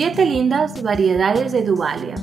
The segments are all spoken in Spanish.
7 lindas variedades de Duvalia.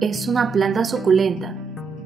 Es una planta suculenta,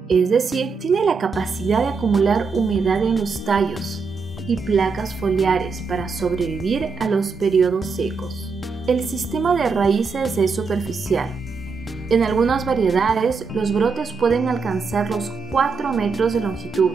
es decir, tiene la capacidad de acumular humedad en los tallos y placas foliares para sobrevivir a los periodos secos. El sistema de raíces es superficial. En algunas variedades, los brotes pueden alcanzar los 4 metros de longitud,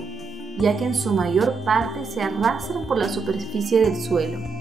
ya que en su mayor parte se arrastran por la superficie del suelo.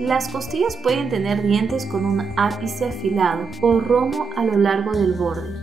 Las costillas pueden tener dientes con un ápice afilado o romo a lo largo del borde.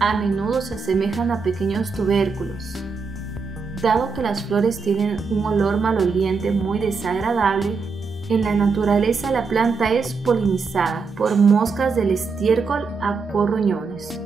A menudo se asemejan a pequeños tubérculos. Dado que las flores tienen un olor maloliente muy desagradable, en la naturaleza la planta es polinizada por moscas del estiércol a corroñones.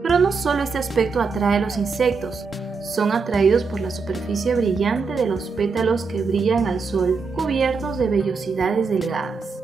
Pero no solo este aspecto atrae a los insectos, son atraídos por la superficie brillante de los pétalos que brillan al sol, cubiertos de vellosidades delgadas.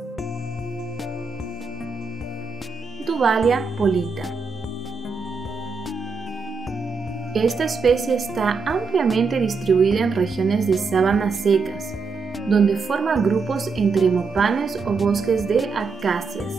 Duvalia polita. Esta especie está ampliamente distribuida en regiones de sabanas secas, donde forma grupos entre mopanes o bosques de acacias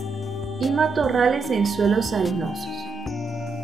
y matorrales en suelos arenosos.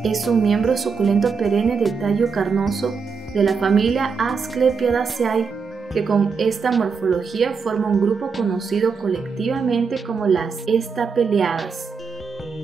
Es un miembro suculento perenne de tallo carnoso de la familia Asclepiadaceae que con esta morfología forma un grupo conocido colectivamente como las estapeleadas.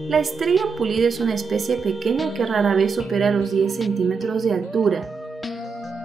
La estrella pulida es una especie pequeña que rara vez supera los 10 centímetros de altura.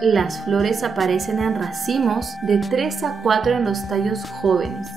Las flores aparecen en racimos de 3 a 4 en los tallos jóvenes,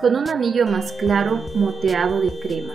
con un anillo más claro moteado de crema.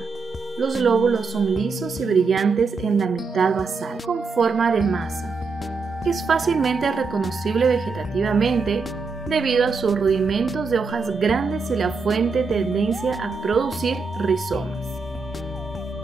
Los lóbulos son lisos y brillantes en la mitad basal, con forma de masa. Es fácilmente reconocible vegetativamente debido a sus rudimentos de hojas grandes y la fuente tendencia a producir rizomas.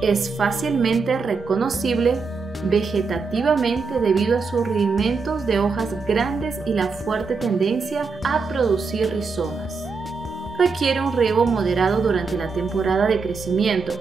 Es fácilmente reconocible vegetativamente debido a sus rudimentos de hojas grandes y la fuerte tendencia a producir rizomas. Requiere un riego moderado durante la temporada de crecimiento,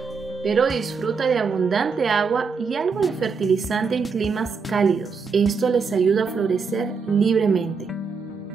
pero disfruta de abundante agua y algo de fertilizante en climas cálidos. Esto les ayuda a florecer libremente.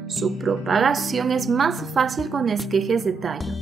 Su propagación es más fácil con esquejes de tallo,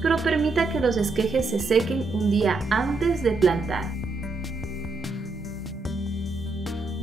pero permita que los esquejes se sequen un día antes de plantar.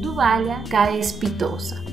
Duvalia caespitosa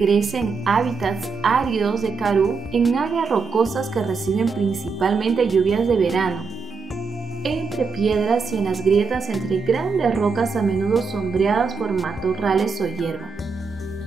Crece en hábitats áridos de Karoo en áreas rocosas que reciben principalmente lluvias de verano. Entre piedras y en las grietas entre grandes rocas a menudo sombreadas por matorrales o hierba.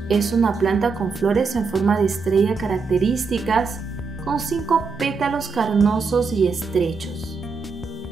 Es una planta con flores en forma de estrella características, con cinco pétalos carnosos y estrechos.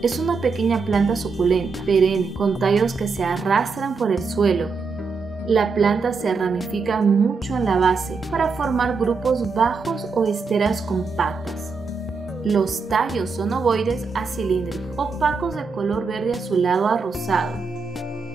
Es una pequeña planta suculenta, perenne, con tallos que se arrastran por el suelo la planta se ramifica mucho en la base para formar grupos bajos o esteras compactas. Los tallos son ovoides a cilíndricos, opacos de color verde azulado a rosado,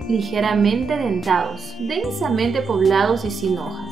ligeramente dentados, densamente poblados y sin hojas.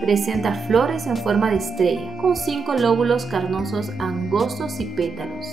Presenta flores en forma de estrella, con cinco lóbulos carnosos angostos y pétalos,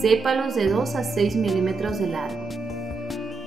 sépalos de 2 a 6 milímetros de largo.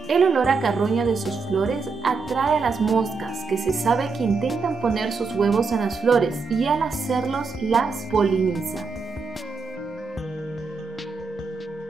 El olor a carroña de sus flores atrae a las moscas que se sabe que intentan poner sus huevos en las flores y al hacerlos las poliniza.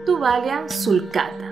Tuvalia sulcata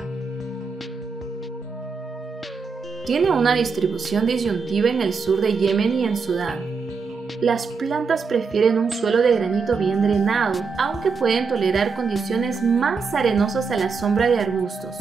Tiene una distribución disyuntiva en el sur de Yemen y en Sudán. Las plantas prefieren un suelo de granito bien drenado, aunque pueden tolerar condiciones más arenosas a la sombra de arbustos.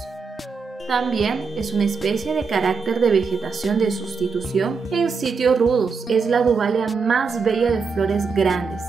También es una especie de carácter de vegetación de sustitución en sitios rudos. Es la duvalia más bella de flores grandes.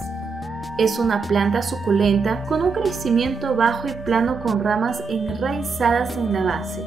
Es una planta suculenta con un crecimiento bajo y plano con ramas enraizadas en la base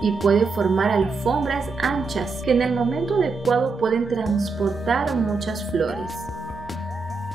y puede formar alfombras anchas que en el momento adecuado pueden transportar muchas flores.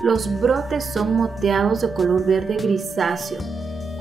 Los brotes son moteados de color verde grisáceo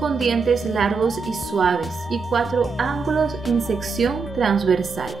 con dientes largos y suaves y cuatro ángulos en sección transversal.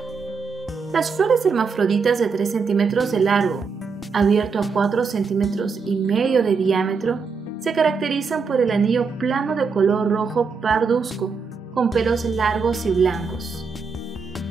Las flores hermafroditas de 3 centímetros de largo, abierto a 4 centímetros y medio de diámetro, se caracterizan por el anillo plano de color rojo parduzco, con pelos largos y blancos.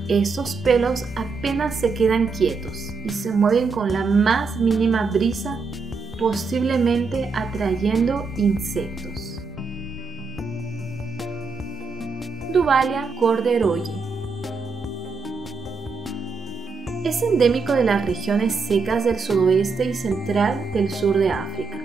Estos pelos apenas se quedan quietos y se mueven con la más mínima brisa posiblemente atrayendo insectos. Duvalia corderoye es endémico de las regiones secas del sudoeste y central del sur de África.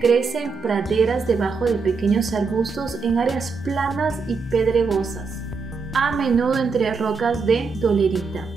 Crece en praderas debajo de pequeños arbustos en áreas planas y pedregosas, a menudo entre rocas de dolerita.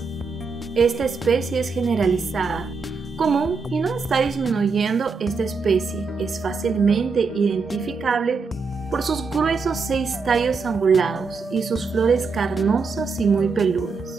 Esta especie es generalizada, común y no está disminuyendo esta especie. Es fácilmente identificable por sus gruesos seis tallos angulados y sus flores carnosas y muy peludas.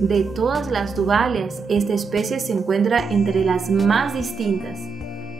De todas las duvalias, esta especie se encuentra entre las más distintas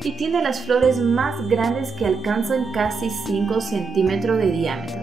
y tiene las flores más grandes que alcanzan casi 5 centímetros de diámetro.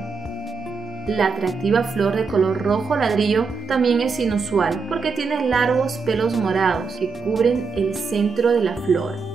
La atractiva flor de color rojo ladrillo también es inusual porque tiene largos pelos morados que cubren el centro de la flor.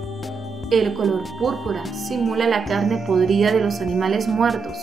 El color púrpura simula la carne podrida de los animales muertos.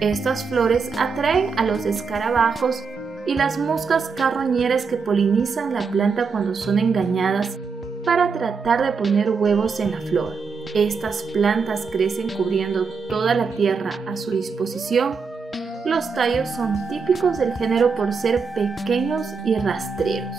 Estas flores atraen a los escarabajos y las moscas carroñeras que polinizan la planta cuando son engañadas para tratar de poner huevos en la flor. Estas plantas crecen cubriendo toda la tierra a su disposición. Los tallos son típicos del género por ser pequeños y rastreros.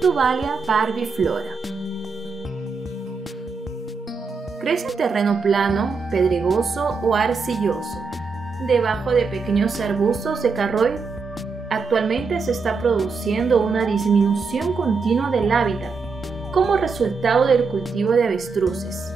Duvalia parviflora. Crece en terreno plano, pedregoso o arcilloso debajo de pequeños arbustos de carroy. Actualmente se está produciendo una disminución continua del hábitat como resultado del cultivo de avestruces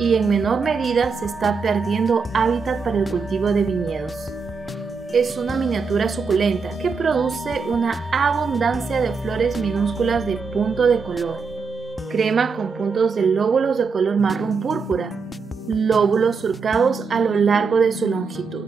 y en menor medida se está perdiendo hábitat para el cultivo de viñedos. Es una miniatura suculenta que produce una abundancia de flores minúsculas de punto de color, crema con puntos de lóbulos de color marrón púrpura, lóbulos surcados a lo largo de su longitud.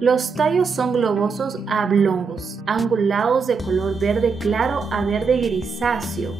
Los tallos son globosos a oblongos, angulados de color verde claro a verde grisáceo,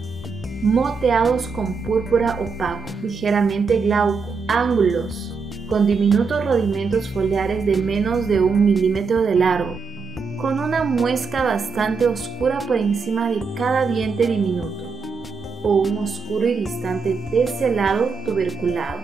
moteados con púrpura opaco, ligeramente glauco, ángulos, con diminutos rodimentos foliares de menos de un milímetro de largo, con una muesca bastante oscura por encima de cada diente diminuto, o un oscuro y distante lado tuberculado.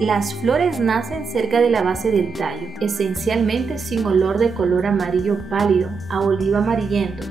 Las flores nacen cerca de la base del tallo, esencialmente sin olor de color amarillo pálido a oliva amarillento,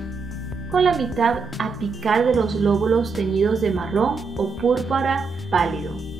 con la mitad apical de los lóbulos teñidos de marrón o púrpura pálido.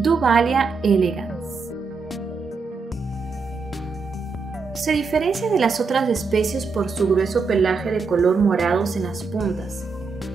Duvalia elegans Se diferencia de las otras especies por su grueso pelaje de color morados en las puntas,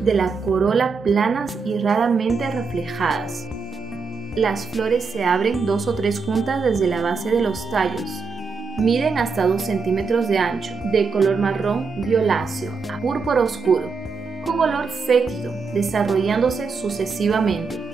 de la corola planas y raramente reflejadas. Las flores se abren dos o tres juntas desde la base de los tallos. Miden hasta 2 centímetros de ancho, de color marrón violáceo a púrpura oscuro, con olor fétido, desarrollándose sucesivamente.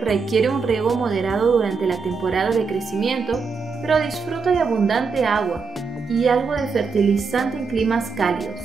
Requiere un riego moderado durante la temporada de crecimiento, pero disfruta de abundante agua y algo de fertilizante en climas cálidos.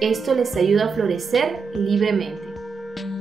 Esto les ayuda a florecer libremente.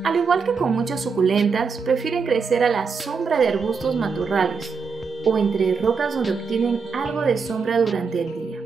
Al igual que con muchas suculentas, prefieren crecer a la sombra de arbustos matorrales o entre rocas donde obtienen algo de sombra durante el día.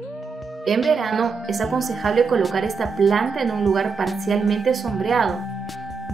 En verano es aconsejable colocar esta planta en un lugar parcialmente sombreado,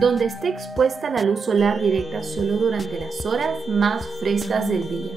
donde esté expuesta la luz solar directa solo durante las horas más frescas del día.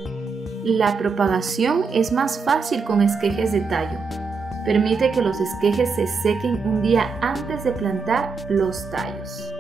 La propagación es más fácil con esquejes de tallo, Permite que los esquejes se sequen un día antes de plantar los tallos.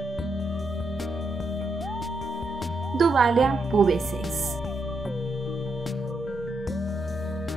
Duvalia pubescens.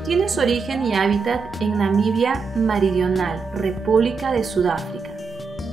Tiene su origen y hábitat en Namibia Meridional, República de Sudáfrica.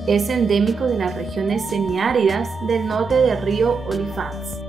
Es endémico de las regiones semiáridas del norte del río Olifants,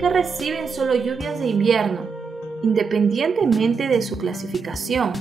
que reciben solo lluvias de invierno, independientemente de su clasificación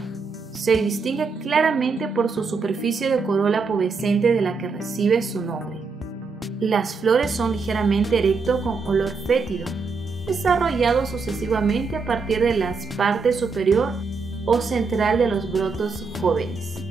se distingue claramente por su superficie de corola pubescente de la que recibe su nombre. Las flores son ligeramente erecto con olor fétido, desarrollado sucesivamente a partir de la parte superior o central de los brotos jóvenes.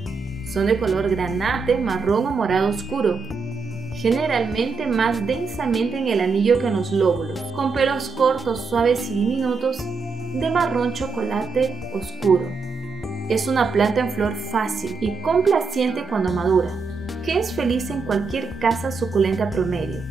Son de color granate, marrón o morado oscuro, generalmente más densamente en el anillo que en los lóbulos, con pelos cortos, suaves y diminutos de marrón chocolate oscuro. Es una planta en flor fácil y complaciente cuando madura. que es feliz en cualquier casa suculenta promedio.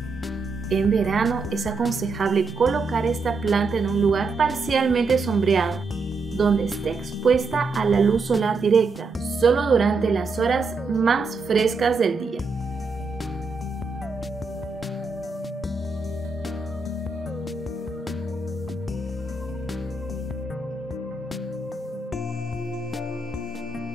En verano es aconsejable colocar esta planta en un lugar parcialmente sombreado, donde esté expuesta a la luz solar directa, solo durante las horas más frescas del día.